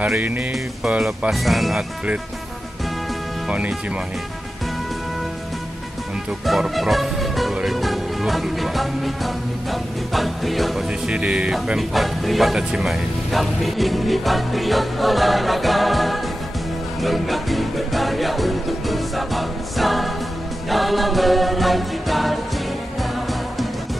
Hari ini pelepasan atlet Koni Cimahi untuk Porprov 2022. Posisi di Pemkot Kota Cimahi.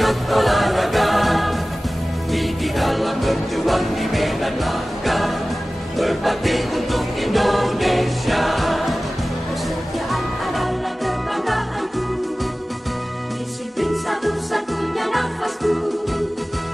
Patriot olahraga Di dalam berjuang di medan laga Berbakti untuk Indonesia. Kesetiaan adalah kebanggaanku Disiplin satu-satunya nafasku.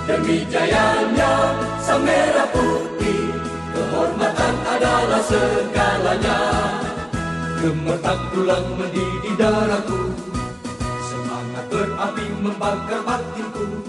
Demi jayanya sang merah putih Kehormatan adalah segalanya. Gemetak tulang mendidih darahku berapi membakar batinku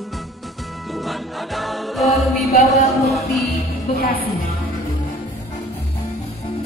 Tuhan adalah Berwibawa Mukti Bekasi.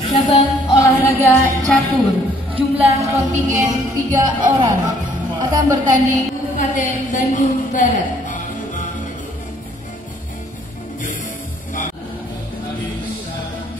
Cabang olahraga catur, jumlah kontingen tiga orang akan bertanding Kabupaten Bandung Barat.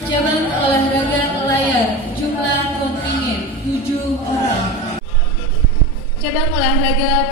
Cabang olahraga layar, jumlah kontingen tujuh orang. Cabang olahraga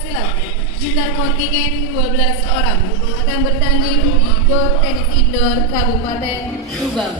silat, jumlah kontingen 12 orang akan bertanding di Gor Tenis Indoor Kabupaten Subang.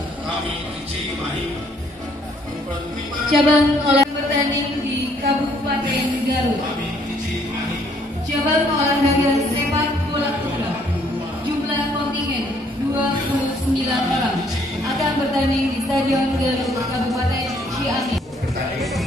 Cabang olahraga bertanding di Kabupaten Garut. Cabang olahraga sepak bola putra, jumlah kontingen 29 orang akan bertanding di Stadion Garut Kabupaten Ciamis.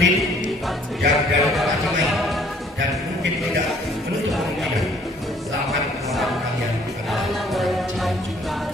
Atlet yang kota Cimahi dan mungkin tidak menutup kemungkinan lawan lawan kalian. Adalah Cimahi.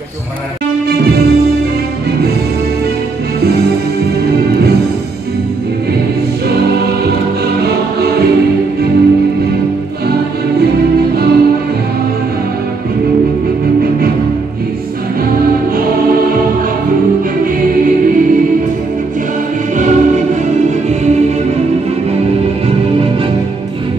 Tapi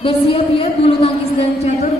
Bersiap ya bulu tangkis dan catur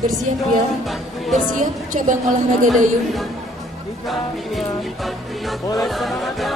Bersiap ya. Bersiap cabang olahraga dayung. boleh semangatnya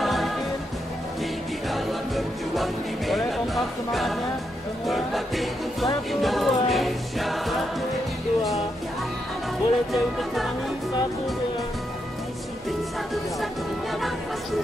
mungkin boleh ongkar semangatnya dua untuk satu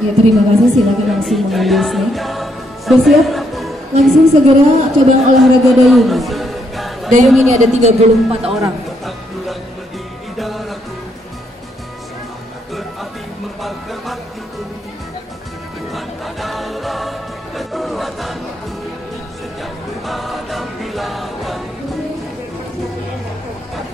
Ya terima kasih silakan langsung mengambil snack. Bersiap langsung segera cabang olahraga dayung. Dayung ini ada 34 orang.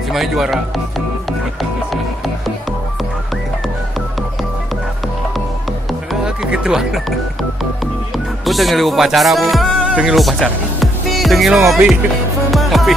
Cimahi juara. Oke gitu Gue lu upacara bu, tengi lu upacara, lu ngopi, ngopi.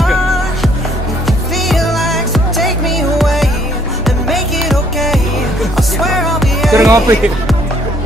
Keur ngopi,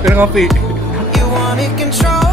keur ngopi. You wanted control,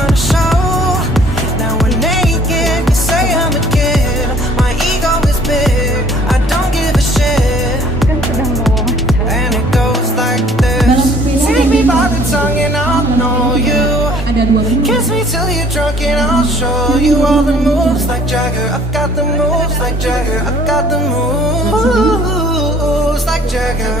till you're drunk and I'll show you all the moves like Jagger. I've got the moves like Jagger. I've got the moves like Jagger.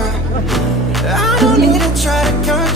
I don't need to try to control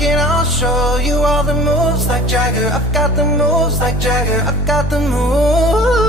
and I'll show you all the moves like Jagger. I've got the moves like Jagger. I've got the moves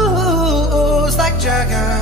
like Jagger